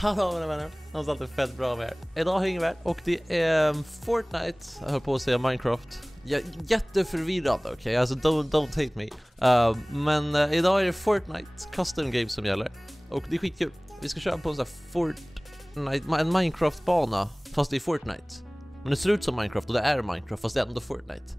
Hallå mina vänner, någonstans alltid fett bra med er. Idag hänger vi här och det är ehm, Fortnite, jag höll på att säga Minecraft. Ja, jätteförvirrande okej, okay? alltså don't, don't hate me. Uh, men uh, idag är det Fortnite Custom Games som gäller. Och det är skitkul. Vi ska köra på en sån här Fortnite, en Minecraft-bana, fast det är Fortnite. Men det ser ut som Minecraft och det är Minecraft fast det är ändå Fortnite.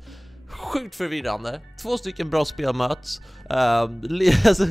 Sjukt förvirrande, två stycken bra spel möts, ehm, uh, alltså,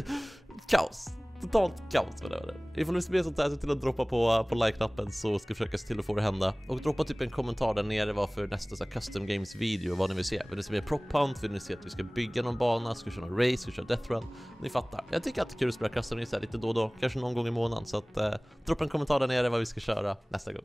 kaos totalt kaos med det. Ifall du vill se mer sånt här, se till att droppa på, på like-knappen så ska vi försöka se till att få det hända. Och droppa typ en kommentar där nere vad för nästa så här, custom games video, vad ni vill se. Vill ni se mer prop hunt? Vill ni se att vi ska bygga någon bana? Ska vi köra någon race? Ska vi köra death run? Ni fattar. Jag tycker att det är kul att spela custom games lite då och då, kanske någon gång i månaden. Så att eh, droppa en kommentar där nere vad vi ska köra nästa gång.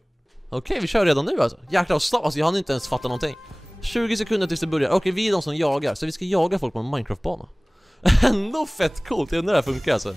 Okej, okay, vi kör redan nu alltså. Jäklar vad snabbt, alltså jag hann inte ens fatta någonting. 20 sekunder tills det börjar. Okej, okay, vi är de som jagar, så vi ska jaga folk på en Minecraft-bana. Ändå fett coolt, jag undrar hur det här funkar alltså.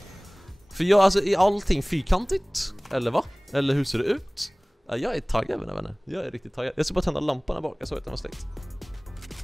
För jag, alltså är allting fyrkantigt? Eller va? Eller hur ser det ut? Jag är taggad mina vänner, jag är riktigt taggad Jag ska bara tända lampan här bak, jag såg att den var släckt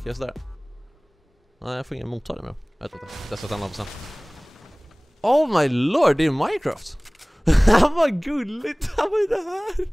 Ska jag sådär? Nej jag får ingen mottagare med Jag vet inte, jag ska tända lampan sen Oh my lord, det är Minecraft! Vad gulligt! Vad är det här?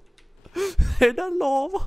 Är det där lava?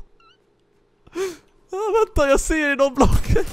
Ah, vänta, jag ser i de blocken!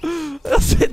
Jag ser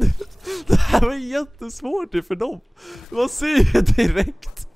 Det här var jättesvårt ju för dem. Man ser ju direkt.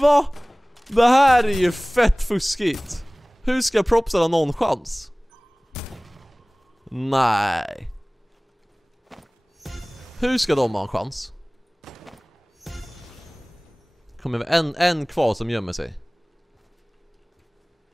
Va? Det här är ju fett fuskigt. Hur ska propsen ha någon chans? Nej. Hur ska de ha en chans? Kommer vi en, en kvar som gömmer sig?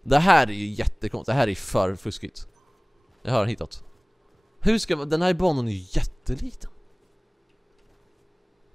Det här är ju jättekonstigt, det här är för fuskigt. Jag hör hitåt hur ska man, den här banan är ju jätteliten.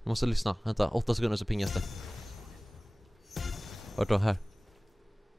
Jag måste lyssna, vänta, åtta sekunder så pingas det. Vart då? Här.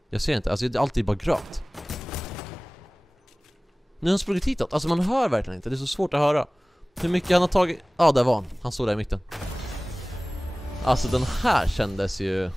Jag ser inte, alltså det är alltid bara grönt Nu har han sprungit hitåt, alltså man hör verkligen inte, det är så svårt att höra. Hur mycket han har tagit, ja ah, där var han, han stod där i mitten. Alltså den här kändes ju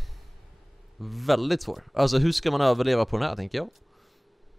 Väldigt svår. Alltså hur ska man överleva på den här tänker jag?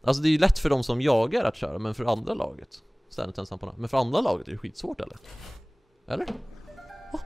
Alltså det är ju lätt för de som jagar att köra, men för andra laget. Stanley den. Men för andra laget är det skitsvårt eller? Eller? Oh.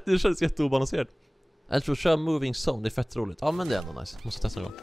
det känns jätteobalanserat. Jag tror kör moving zone, det är fett roligt. Ja men det är ändå nice, måste testa någon gång.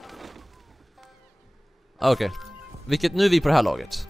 Ah, okej. Okay. Vilket, nu är vi på det här laget.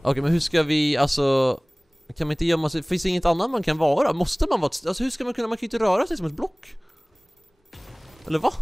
Okej okay, men hur ska vi, alltså... Kan man inte gömma sig? Finns det inget annat man kan vara? Måste man vara... Alltså hur ska man kunna, man kan ju inte röra sig som ett block. Eller va?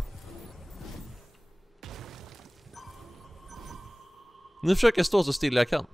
Nu försöker jag stå så stilla jag kan.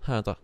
Här, vänta.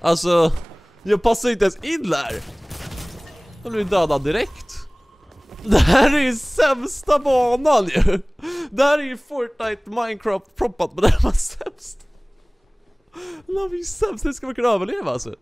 Alltså, jag passar inte ens in där. Jag blir dödad direkt. Det här är ju sämsta banan ju. Det här är ju Fortnite Minecraft proppat, men det här var sämst. Den här var ju sämst, hur ska man kunna överleva alltså?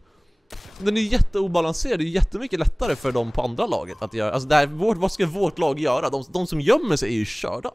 Den är jätteobalanserad, det är jättemycket lättare för dem på andra laget att göra, alltså här, vårt, vad ska vårt lag göra? De, de som gömmer sig är ju körda.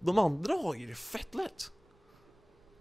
De andra har ju det fett lätt.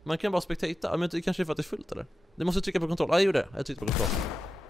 Man kan bara spektata, men det kanske är för att det är fullt eller? Du måste trycka på kontroll, ja jag gjorde det, jag tryckte på kontroll.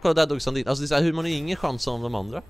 Kolla där dog Sandin, alltså det är så här, hur man har ingen chans som de andra.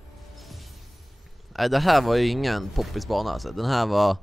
Nej det här var ju ingen poppis bana alltså, den här var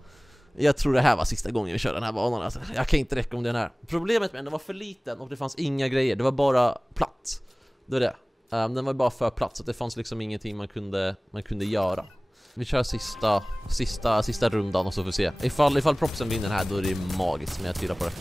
jag tror det här var sista gången vi körde den här banan alltså. Jag kan inte rekommendera den här. Problemet med den, den var för liten och det fanns inga grejer, det var bara platt det var det. Um, den var bara för platt så det fanns liksom ingenting man kunde, man kunde göra. Vi kör sista, sista, sista rundan och så får vi se. Ifall, ifall propsen vinner här då är det magiskt, men jag tvivlar på det.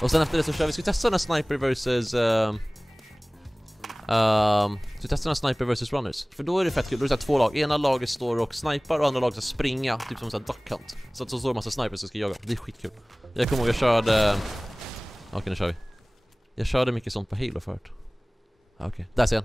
Och sen efter det så kör vi, ska vi testa den här Sniper vs... Uh, Um, så testa den Sniper vs Runners För då är det fett kul, då är det två lag Ena laget står och snipar och andra laget ska springa Typ som en duck hunt Så att så står det massa snipers som ska jaga Det är skitkul Jag kommer ihåg jag körde Okej okay, nu kör vi Jag körde mycket sånt på Halo förut Okej, okay. där ser jag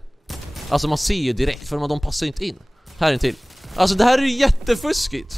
Alltså man ser ju direkt, för de passar ju inte in. Här är en till Alltså det här är ju jättefuskigt.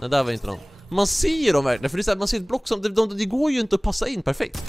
Nej, där var inte någon Man ser ju dem verkligen, för det är så här, man ser ett block som, det, de, de går ju inte att passa in perfekt.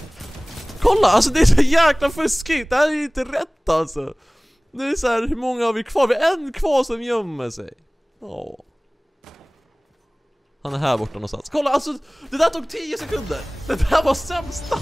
Kolla, alltså det är så jäkla fuskigt, det här är ju inte rätt alltså. Det är så här, hur många har vi kvar? Vi har en kvar som gömmer sig. Ja. Han är här borta någonstans. Kolla, alltså det där tog 10 sekunder. Det där var sämsta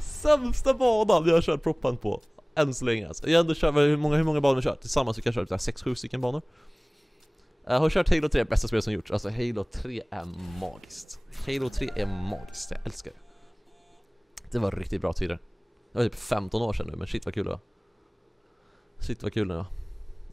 Sämsta banan jag har kört proppan på än så länge alltså. Jag har ändå kört, hur många, hur många banor har jag kört? Tillsammans vi kanske jag har kört typ 6-7 stycken banor. Jag har kört Halo 3, bästa spel som gjorts. Alltså Halo 3 är magiskt. Halo 3 är magiskt, jag älskar det. Det var riktigt bra tider. Det var typ 15 år sedan nu, men shit vad kul det var. Shit vad kul det var.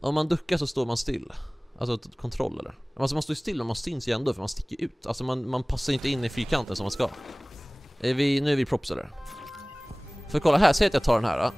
Om man duckar så står man still. Alltså kontroll eller? Alltså man står ju still men man syns ju ändå för man sticker ut. Alltså man, man passar inte in i fyrkanten som man ska. Är vi, nu är vi props eller? För kolla här, säg att jag tar den här. då.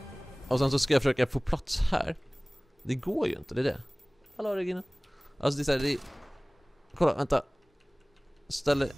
Och sen så ska jag försöka få plats här. Det går ju inte, det är det. Hallå Regina. Alltså det är såhär, det är... Kolla, vänta. Ställ...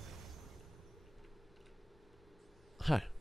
Här.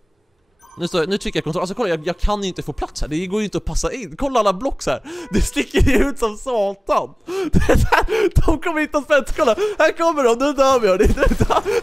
Nu, står jag, nu trycker jag kontroll, alltså kolla jag, jag kan ju inte få plats här, det går ju inte att passa in. Kolla alla block här. det sticker ju ut som satan. Det där, de kommer inte att spets, kolla, här kommer de, nu dör vi hörni!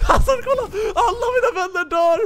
Alltså kolla, alla mina vänner dör.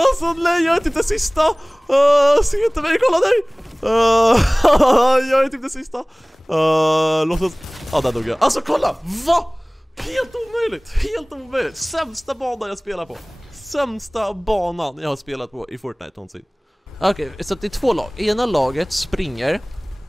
Alltså nej, jag är typ den sista. Uh, se inte mig, kolla dig. Uh, jag är typ den sista. Uh, låt oss, ja där dog jag. Alltså kolla, va? Helt omöjligt, helt omöjligt. Sämsta banan jag spelar på. Sämsta banan jag har spelat på i Fortnite någonsin. Okej, så det är två lag. Ena laget springer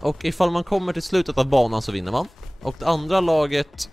och ifall man kommer till slutet av banan så vinner man. Och det andra laget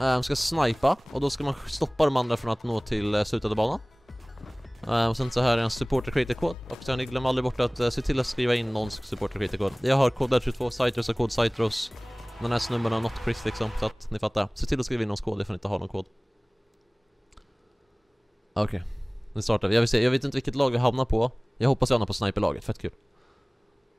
äh, ska snipa och då ska man stoppa de andra från att nå till äh, slutet av banan. Eh, och sen så här är en supporter creator kod och sen glöm aldrig bort att eh, se till att skriva in någons supporter creator kod. Jag har kod 22 Citrus och kod Citrus. Den här snubben har något Chris liksom, så att ni fattar. Se till att skriva in någons kod ifall ni inte har någon kod. Okej, nu startar vi. Jag vill se, jag vet inte vilket lag vi hamnar på. Jag hoppas jag hamnar på sniperlaget, fett kul.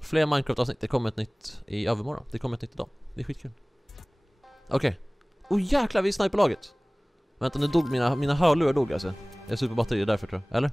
Fler Minecraft-avsnitt, det kommer ett nytt i övermorgon. Det kommer ett nytt idag. Det är skitkul. Okej. Åh oh, jäklar, vi är sniperlaget! Vänta, nu dog mina, mina hörlurar dog alltså. Jag har superbatteri, därför tror jag. Eller?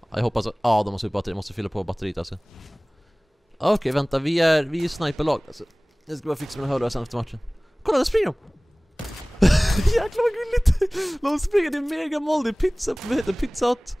Ja, Jag hoppas att, ja de har superbatteri, jag måste fylla på batteriet alltså. Okej, vänta, vi är, vi är sniperlag alltså. Jag ska bara fixa mina hörlurar sen efter matchen. Kolla, där springer de! Jäklar vad gulligt! De springer, det är mega mål, det är pizza, vad heter? Pizza Hut?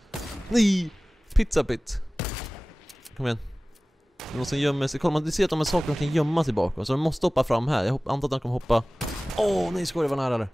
Nej! Pizza Pit. Kom igen. Det är någon som gömmer sig, kolla man ser att de har saker de kan gömma sig bakom, så de måste hoppa fram här. Jag antar att de kommer hoppa... Åh oh, nej skojar, det var nära där.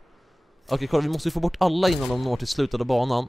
Okej kolla, vi måste ju få bort alla innan de når till slutet av banan.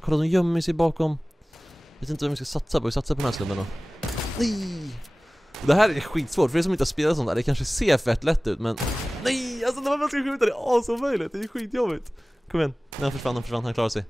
Kolla, de gömmer sig bakom... Jag vet inte vad vi ska satsa på, vi satsar på den här snubben då. Nej! Det här är skitsvårt, för det som inte har spelat sånt där, det kanske ser fett lätt ut men... Nej! Alltså när man ska skjuta det är asomöjligt, det är skitjobbigt. Kom igen, nej, han försvann, han försvann, han klarar sig.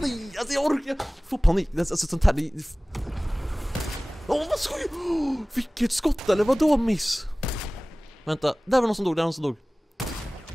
Nej, alltså jag orkar! Jag får panik, alltså sånt här, det... Åh vad skoj! Oh, vilket skott eller vadå miss? Vänta, där var någon som dog, där var någon som dog.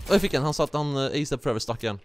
Och jag fick en, han satt, han eh, uh, aced forever stackaren.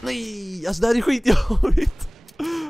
Nej, alltså det här är skitjobbigt!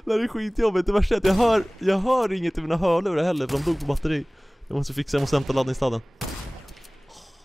Det här är skitjobbigt, det värsta är att jag hör, jag hör inget i mina hörlurar heller för de dog på batteri. Jag måste fixa, jag måste hämta laddningssladden.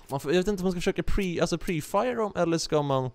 Man får, jag vet inte om man ska försöka pre, alltså pre-fire dem eller ska man...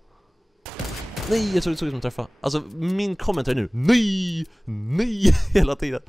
Nej, jag såg det såg ut som att träffa. Alltså min kommentar är nu Nej! Nej! Hela tiden.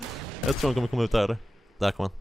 Jag tror han kommer komma ut där? Där kom han.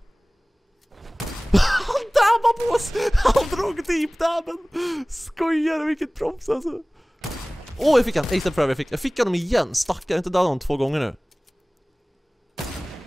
Han dammade på oss! Han drog deep dammen! Skojar vilket proffs alltså. Åh, oh, jag fick han! Ace forever, jag fick, jag fick honom igen! Stackare, inte dödat honom två gånger nu.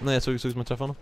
Nej, jag såg, såg ut som att träffa honom.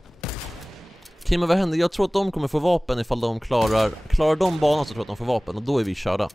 Okej, men vad händer? Jag tror att de kommer få vapen ifall de klarar... Klarar de banan så tror jag att de får vapen och då är vi körda.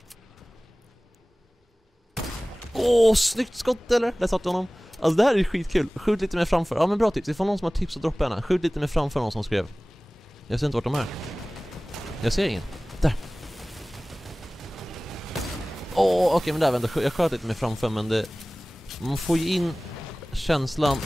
Åh, oh, snyggt skott eller? Där satt jag honom. Alltså det här är skitkul. Skjut lite mer framför. Ja men bra tips. Ifall någon som har tips så droppa gärna. Skjut lite mer framför någon som skrev. Jag ser inte vart de är. Jag ser ingen. Där. Åh, oh, okej okay, men där vänta. Jag sköt lite mer framför men det... Man får ju in känslan...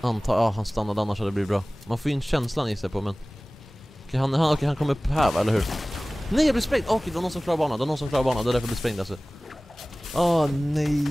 Antar... Ja, han stannade annars hade det blivit bra. Man får in känslan gissar jag på men... Okej, han, han, okay, han kommer upp här va, eller hur? Nej, jag blev sprängd! Okej, det var någon som klarade banan. Det var någon som klarade banan. Det är därför jag blev sprängd alltså. Åh oh, nej.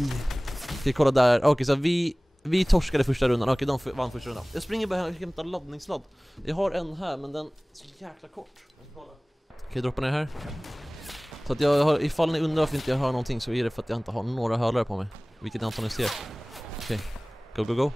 Okej kolla där, okej okay, så vi, vi torskade första rundan, okej okay, de vann första rundan Jag springer bara och hämtar laddningssladd Jag har en här men den är så jäkla kort Okej okay, droppa ner här Så att jag har, ifall ni undrar varför inte jag hör någonting så är det för att jag inte har några hörlurar på mig Vilket jag antar ni ser Okej, go go go Okej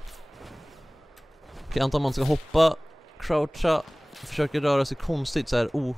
okay, antar man ska hoppa, croucha, försöker röra sig konstigt så här o...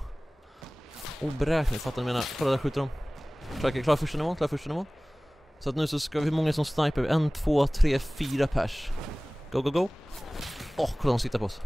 Oberäkneligt, fattar ni vad jag menar? Kolla där skjuter de Klar, klar första nivån, klar första nivån Så att nu så ska vi, hur många som sniper? En, två, tre, fyra pers Go, go, go Åh, oh, kolla de sitter på oss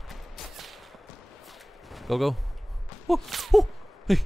Go, go oh, oh. Nej,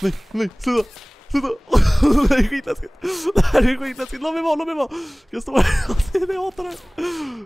nej, nej, Sluta! det här är skitläskigt! Det här är skitläskigt! Låt mig vara, låt mig vara! Jag står här, jag hatar det här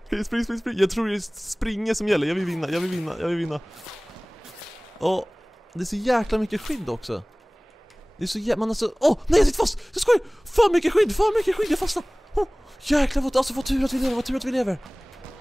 Okej, spring, spring, spring Jag tror det är springa som gäller, jag vill vinna, jag vill vinna, jag vill vinna Åh, det är så jäkla mycket skydd också det är så jävla, man alltså, åh oh, nej jag sitter fast! Jag skojar! För mycket skydd, för mycket skydd, jag fastnar! Oh, jäklar vad, alltså vad tur att vi lever, vad tur att vi lever!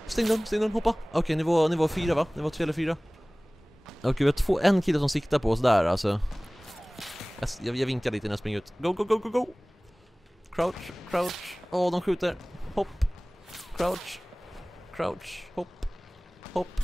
Stäng den, stäng den, hoppa! Okej, nivå, nivå 4 va? Nivå 3 eller 4? Okej, vi har två, en kille som siktar på oss där alltså. Jag, jag, vinkar lite innan jag springer ut. Go, go, go, go, go! Crouch, crouch. Åh, de skjuter. Hopp. Crouch. Crouch. Hopp. Hopp.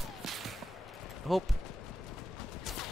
Hopp.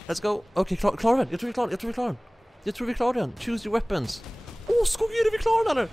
Let's go. Okej, klar, klarar den? Jag tror vi klarar Jag tror vi klarar den. Jag tror vi klarar den. Choose your weapons. Åh, oh, skog är det vi klarar den eller?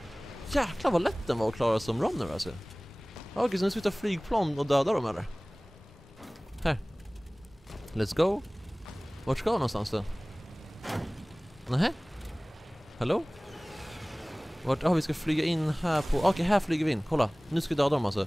Jäklar vad lätt den var att klara som runner alltså. Okej, så nu ska vi ta flygplan och döda dem eller? Här. Let's go. Vart ska vi någonstans då? Nähä? Hallå? Vart? Ja, ah, vi ska flyga in här på... Ah, okej, okay, här flyger vi in. Kolla. Nu ska vi döda dem alltså.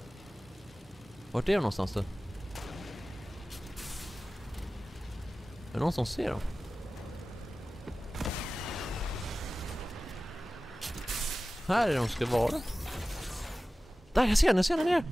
Vart är de någonstans då? Är det någon som ser dem? Här är de ska vara. Där, jag ser den, jag ser den ner.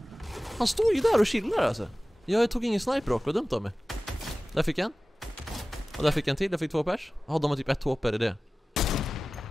Han står ju där och chillar alltså. Jag tog ingen sniper och vad dumt av mig. Där fick jag en. Och där fick jag en till, jag fick två pers. Ja, de har typ ett HP, är det det?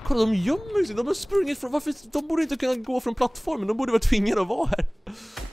Kolla, de gömmer sig, de har sprungit från, varför, de borde inte kunna gå från plattformen, de borde vara tvingade att vara här.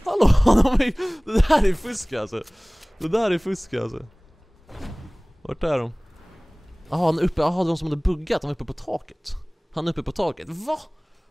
Hallå, de är, det där är fusk alltså. Det där är fusk alltså. Vart är de? Jaha, han är uppe, jaha, de som hade buggat, de är uppe på taket. Han är uppe på taket, va?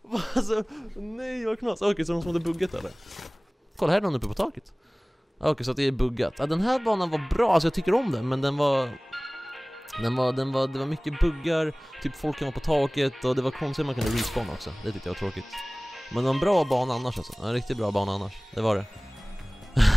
va? Alltså, nej vad knas. Okej, så de som hade buggat eller? Kolla, här är någon uppe på taket. Okej, så att det är buggat. Ja, den här banan var bra, alltså jag tycker om den, men den var den var, den var, det var mycket buggar, typ folk var på taket och det var konstigt att man kunde respawna också. Det tyckte jag var tråkigt. Men det var en bra bana annars alltså. En riktigt bra bana annars. Det var det.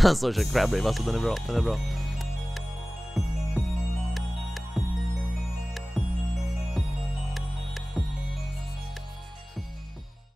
Han står och kör crab rave, alltså den är bra, den är bra.